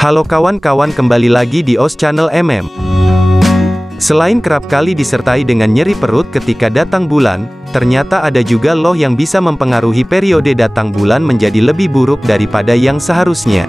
Halo kawan-kawan kembali lagi di OS Channel MM. Selain kerap kali disertai dengan nyeri perut ketika datang bulan, ternyata ada juga loh yang bisa mempengaruhi periode datang bulan menjadi lebih buruk daripada yang seharusnya.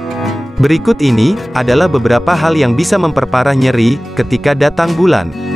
Berikut ini, adalah beberapa hal yang bisa memperparah nyeri, ketika datang bulan.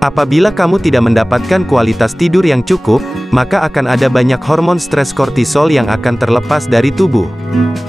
Apabila kamu tidak mendapatkan kualitas tidur yang cukup, maka akan ada banyak hormon stres kortisol yang akan terlepas dari tubuh.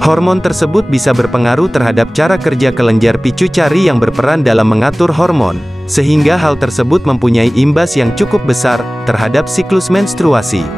Hormon tersebut bisa berpengaruh terhadap cara kerja kelenjar pituitari yang berperan dalam mengatur hormon, sehingga hal tersebut mempunyai imbas yang cukup besar terhadap siklus menstruasi.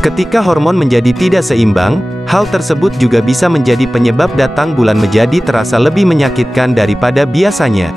Ketika hormon menjadi tidak seimbang, hal tersebut juga bisa menjadi penyebab datang bulan menjadi terasa lebih menyakitkan daripada biasanya.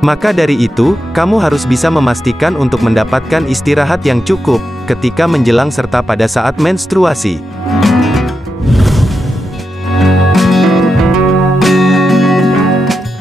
Maka dari itu, kamu harus bisa memastikan untuk mendapatkan istirahat yang cukup, ketika menjelang serta pada saat menstruasi.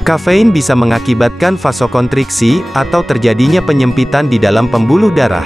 Kafein bisa mengakibatkan vasokonstriksi, atau terjadinya penyempitan di dalam pembuluh darah.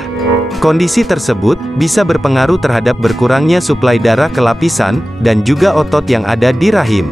Kondisi tersebut, bisa berpengaruh terhadap berkurangnya suplai darah ke lapisan, dan juga otot yang ada di rahim.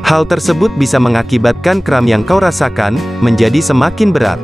Hal tersebut bisa mengakibatkan kram yang kau rasakan, menjadi semakin berat.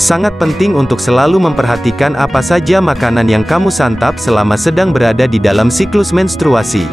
Sangat penting untuk selalu memperhatikan apa saja makanan yang kamu santap selama sedang berada di dalam siklus menstruasi.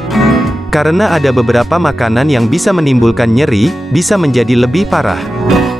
Karena ada beberapa makanan yang bisa menimbulkan nyeri, bisa menjadi lebih parah.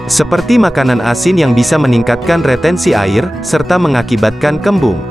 Seperti makanan asin yang bisa meningkatkan retensi air, serta mengakibatkan kembung.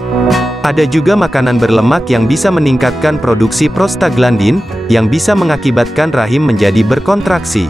Ada juga makanan berlemak yang bisa meningkatkan produksi prostaglandin, yang bisa mengakibatkan rahim menjadi berkontraksi.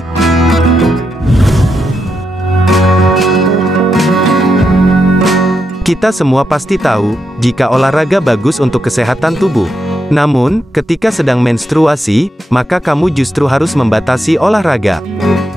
Kita semua pasti tahu, jika olahraga bagus untuk kesehatan tubuh. Namun, ketika sedang menstruasi, maka kamu justru harus membatasi olahraga.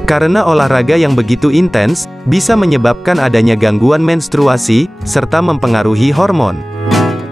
Karena olahraga yang begitu intens, bisa menyebabkan adanya gangguan menstruasi, serta mempengaruhi hormon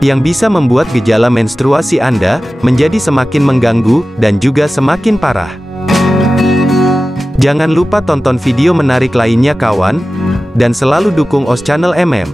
yang bisa membuat gejala menstruasi Anda menjadi semakin mengganggu dan juga semakin parah. Jangan lupa tonton video menarik lainnya kawan, dan selalu dukung OS Channel MM.